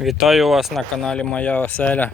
Вітаю вас на каналі Моя Оселя.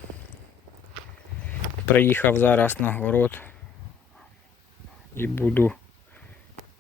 Приїхав зараз на город і буду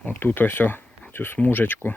отут ось цю смужечку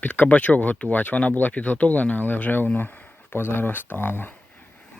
під кабачок готувати. Вона була підготовлена, але вже воно позаростало.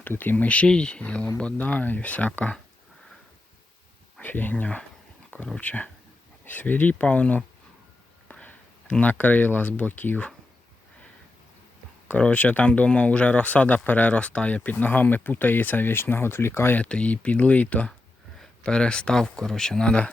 Тут і мишій, і лобода, і всяка фігня. Коротше, свіріпа воно накрила з боків. Коротше, там вдома вже розсада переростає, під ногами путається, вічно відвлікає, то її підлий, то перестав. Коротше, треба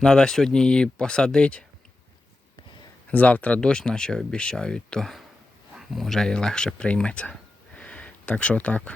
надо сьогодні її посадити. Завтра дощ наче обіцяють, то може і легше прийметься. Так що так.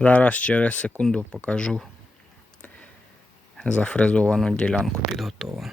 Зараз через секунду покажу зафрезовану ділянку підготовлену.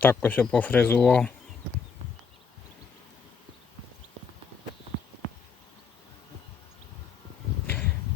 Так ось я пофрезував.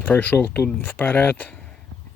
Пройшов тут вперед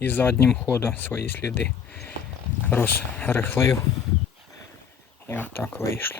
і заднім ходом свої сліди розрихлив. І отак вийшло.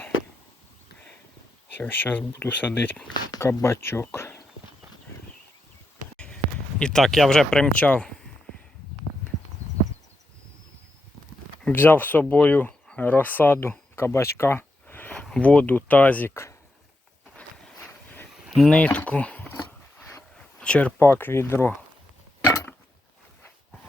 Все, зараз буду садити кабачок. І так, я вже примчав. Взяв з собою розсаду, кабачка, воду, тазик, нитку, черпак, відро,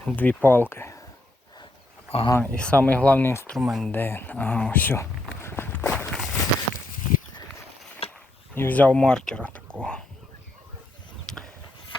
дві палки. Ага, і самий головний інструмент, де? Ага, ось. І взяв маркера такого.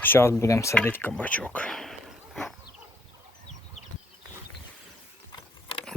Зараз будемо садити кабачок.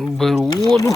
Беру воду.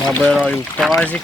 Набираю тазик.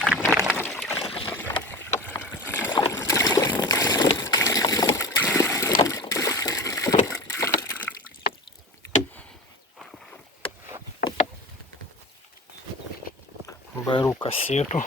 Беру кассету.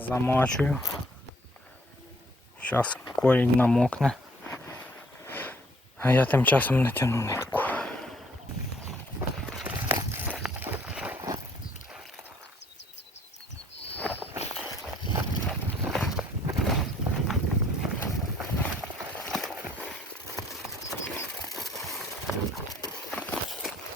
Замачую. Корінь намокне. А я тим часом натягну нитку.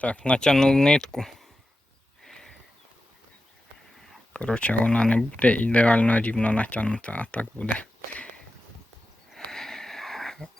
Так, натягнув нитку. Коротше, вона не буде ідеально рівно натягнута, а так буде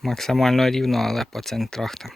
максимально рівно, але по центрах там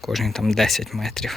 кожен там 10 метрів.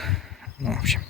Ну, в общем,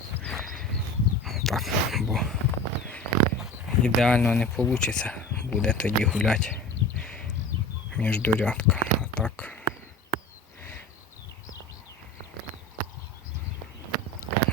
так, бо ідеально не вийде, буде тоді гуляти між дурядка. А так.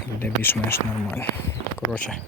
Буде більш-менш нормально. Коротше,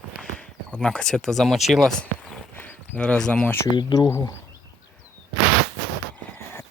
одна касета замочилась. Зараз замочую другу.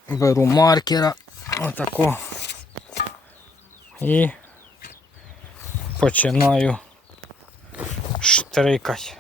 Беру маркера отако і починаю штрикати.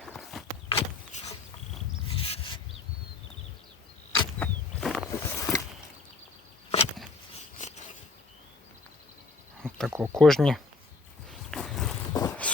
Отако кожні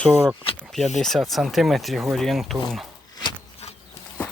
40-50 сантиметрів орієнтовно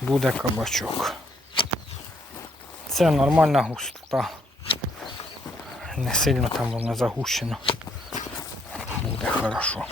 буде кабачок. Це нормальна густота. Не сильно там воно загущено. Буде хорошо.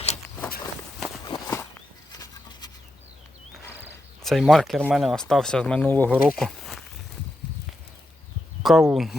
Цей маркер в мене остався з минулого року. кавун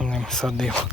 ним садив.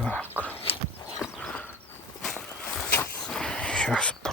Так.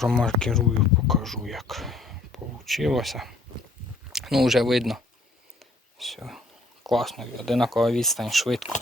Зараз промаркирую, покажу, як вийшло. Ну, вже видно. Все. Класно, одинакова відстань, швидко.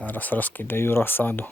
Зараз розкидаю розсаду.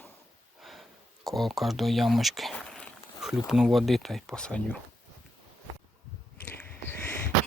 Коло кожної ямочки. Хлюпну води та й посадю.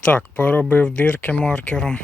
Так, поробив дирки маркером.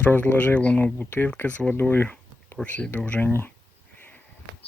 Розложив воно бутилки з водою по всій довжині.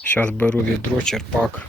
Зараз беру відро, черпак.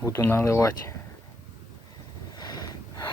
Буду наливати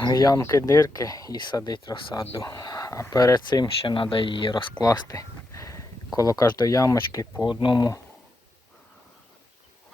в ямки дирки і садити розсаду. А перед цим ще треба її розкласти коло кожної ямочки по одному,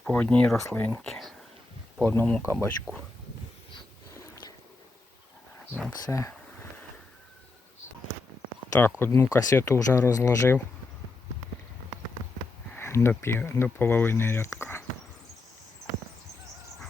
по одній рослинці, по одному кабачку. Ну все. Так, одну касету вже розложив до, пів, до половини рядка.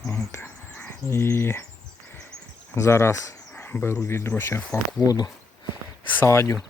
От. І зараз беру відро черпак воду, садю,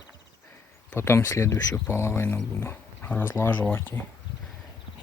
потім слідущу половину буду розлажувати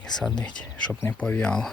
і, садити, щоб не пов'яло.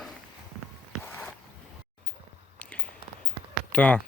Так,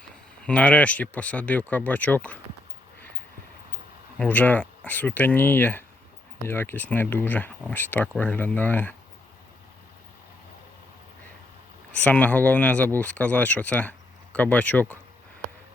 нарешті посадив кабачок. Вже сутеніє, якість не дуже. Ось так виглядає. Саме головне забув сказати, що це кабачок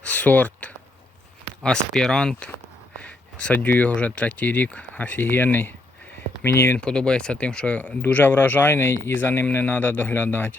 сорт аспірант. Садю його вже третій рік, офігенний. Мені він подобається тим, що дуже врожайний і за ним не треба доглядати.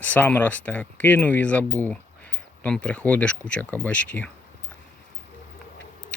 Сам росте, кинув і забув. Потім приходиш куча кабачків.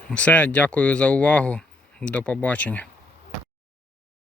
Все, дякую за увагу. До побачення.